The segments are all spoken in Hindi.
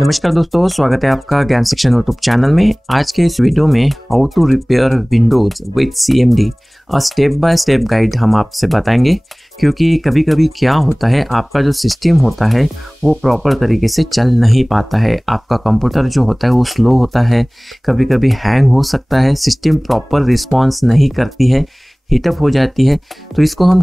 नमस्कार दोस्तों, स्वागत है आपका ज्ञान शिक्षण यूट्यूब चैनल में। आज के इस वीडियो में how to repair Windows with C M D और स्टेप बाय स्टेप गाइड हम आपसे बताएँगे, क्योंकि कभी कभी क्या होता है, आपका जो सिस्टम होता है, वो प्रॉपर तरीके से चल नहीं पाता है। आपका कंप्यूटर जो होता है, वो स्लो होता है कभी कभी हैंग हो सकता है सिस्टम प्रॉपर रिस्पॉन्स नहीं करती है हीटअप हो जाती है। तो इसको हम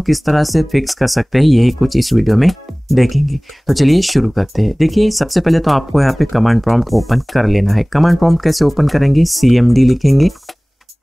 किस तरह से फिक्स कर सकते हैं, यही कुछ इस वीडियो में देखेंगे। तो चलिए शुरू करते हैं। देखिए, सबसे पहले तो आपको यहाँ पे कमांड प्रॉम्प्ट ओपन कर लेना है। कमांड प्रॉम्प्ट कैसे ओपन करेंगे? सीएमडी लिखेंगे।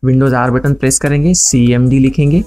विंडोज़ आर बटन प्रेस करेंगे सीएमडी लिखेंगे।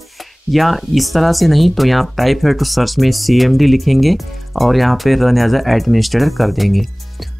या इस तरह से नहीं तो यहाँ टाइप है टू सर्च में सीएमडी लिखेंगे और यहाँ पे रन एज अ एडमिनिस्ट्रेटर कर देंगे।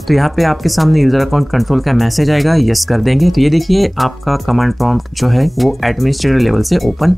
तो यहाँ पे आपके सामने यूज़र अकाउंट कंट्रोल का मैसेज आएगा यस कर देंगे। तो ये देखिए, आपका कमांड प्रॉम्प्ट जो है, वो एडमिनिस्ट्रेटर लेवल से ओपन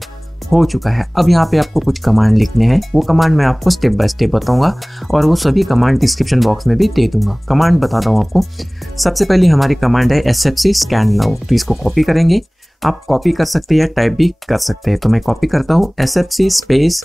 हो चुका है। अब यहाँ पे आपको कुछ कमांड लिखने हैं। वो कमांड मैं आपको स्टेप बाय स्टेप बताऊँगा और वो सभी कमांड डिस्क्रिप्शन बॉक्स में भी दे दूँगा। कमांड बताता हूँ आपको। सबसे पहले हमारी कमांड है S F C scan now तो इसको कॉपी करेंगे। आप कॉपी कर सकते हैं या टाइप भी कर सकते हैं। तो मैं कॉपी करता हूँ। S F C space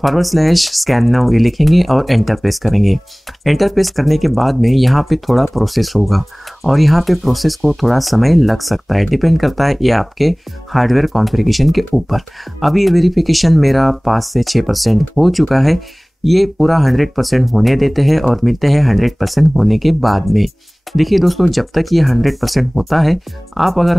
forward slash scan now ये लिखेंगे और एंटर प्रेस करेंगे। एंटर प्रेस करने के बाद में यहाँ पे थोड़ा प्रोसेस होगा। और यहाँ पे प्रोसेस को थोड़ा समय लग सकता है। डिपेंड करता है ये आपके हार्डवेयर कॉन्फ़िगरेशन के ऊपर। अभी ये वेरिफिकेशन मेरा पाँच से छः परसेंट हो चुका है। ये पूरा हंड्रेड परसेंट होने देते हैं और मिलते हैं हंड्रेड परसेंट होने के बाद में। देखिए दोस्तों, जब तक ये हंड्रेड परसेंट होता है, आप अगर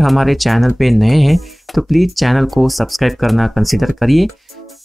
हमारे चैनल पे नए हैं तो प्लीज़ चैनल को सब्सक्राइब करना कंसिडर करिए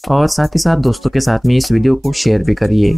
और साथ ही साथ दोस्तों के साथ में इस वीडियो को शेयर भी करिए।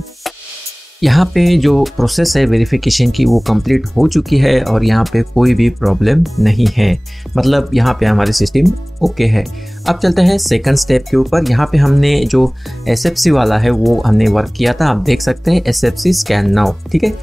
यहाँ पे जो प्रोसेस है वेरिफिकेशन की वो कंप्लीट हो चुकी है और यहाँ पे कोई भी प्रॉब्लम नहीं है। मतलब यहाँ पे हमारे सिस्टम ओके है। अब चलते हैं सेकंड स्टेप के ऊपर। यहाँ पे हमने जो एसएफसी वाला है, वो हमने वर्क किया था। आप देख सकते हैं S F C scan now ठीक है?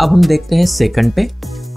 अब हम देखते हैं सेकंड पे।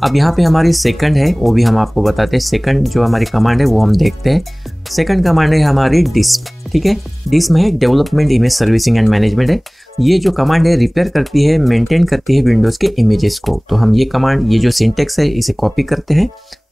अब यहाँ पे हमारी सेकंड है, वो भी हम आपको बताते हैं। सेकंड जो हमारी कमांड है, वो हम देखते हैं। सेकंड कमांड है हमारी डिस्क ठीक है? DISM development image servicing and management है। ये जो कमांड है रिपेयर करती है मेंटेन करती है विंडोज़ के इमेजेस को। तो हम ये कमांड ये जो सिंटेक्स है, इसे कॉपी करते हैं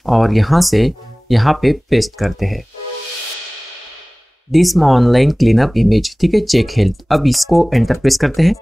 और यहाँ से, यहाँ पे पेस्ट करते हैं। DISM online clean up image ठीक है? चेक हेल्थ अब इसको एंटर प्रेस करते हैं।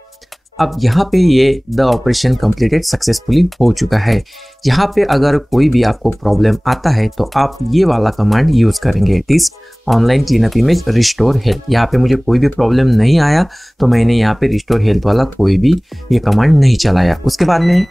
अब यहाँ पे ये द ऑपरेशन कंप्लीटेड सक्सेसफुली हो चुका है। यहाँ पे अगर कोई भी आपको प्रॉब्लम आता है तो आप ये वाला कमांड यूज़ करेंगे। It is online cleanup image restore health यहाँ पे मुझे कोई भी प्रॉब्लम नहीं आया तो मैंने यहाँ पे रिस्टोर हेल्थ वाला कोई भी ये कमांड नहीं चलाया। उसके बाद में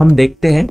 हम देखते हैं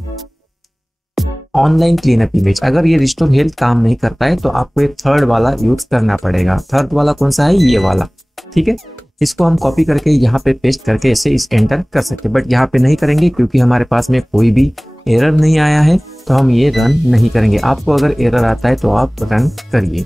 ऑनलाइन क्लीनअप इमेज अगर ये रिस्टोर हेल्थ काम नहीं करता है तो आपको एक थर्ड वाला यूज़ करना पड़ेगा। थर्ड वाला कौन सा है? ये वाला। ठीक है? इसको हम कॉपी करके यहाँ पे पेस्ट करके इसे इस एंटर कर सकते बट यहाँ पे नहीं करेंगे, क्योंकि हमारे पास में कोई भी एरर नहीं आया है तो हम ये रन नहीं करेंगे। आपको अगर एरर आता है तो आप रन करिए।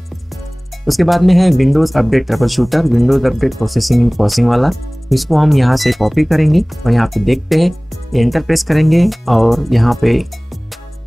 उसके बाद में है Windows update troubleshooter Windows update processing pausing वाला। इसको हम यहाँ से कॉपी करेंगे और यहाँ पे देखते हैं एंटर प्रेस करेंगे और यहाँ पे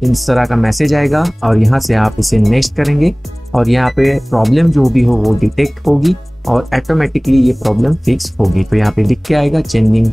इस तरह का मैसेज आएगा और यहाँ से आप इसे नेक्स्ट करेंगे। और यहाँ पे प्रॉब्लम जो भी हो, वो डिटेक्ट होगी। और ऑटोमेटिकली ये प्रॉब्लम फिक्स होगी। तो यहाँ पे लिख के आएगा changing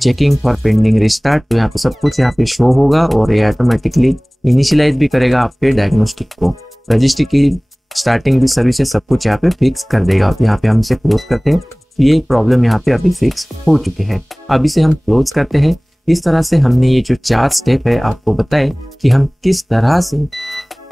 checking for pending restart तो यहाँ पे सब कुछ यहाँ पे शो होगा और ये ऑटोमेटिकली इनिशियलाइज भी करेगा आपके डायग्नोस्टिक को। रजिस्ट्री की स्टार्टिंग भी सर्विसेज़ सब कुछ यहाँ पे फिक्स कर देगा। तो यहाँ पे हम इसे क्लोज करते हैं। ये प्रॉब्लम यहाँ पे अभी फिक्स हो चुके हैं। अब इसे हम क्लोज करते हैं। इस तरह से हमने ये जो चार स्टेप है, आपको बताए कि हम किस तरह से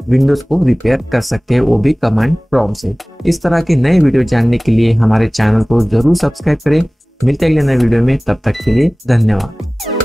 विंडोज़ को रिपेयर कर सकते हैं, वो भी कमांड प्रॉम से। इस तरह के नए वीडियो जानने के लिए हमारे चैनल को ज़रूर सब्सक्राइब करें। मिलते अगले नए वीडियो में, तब तक के लिए धन्यवाद।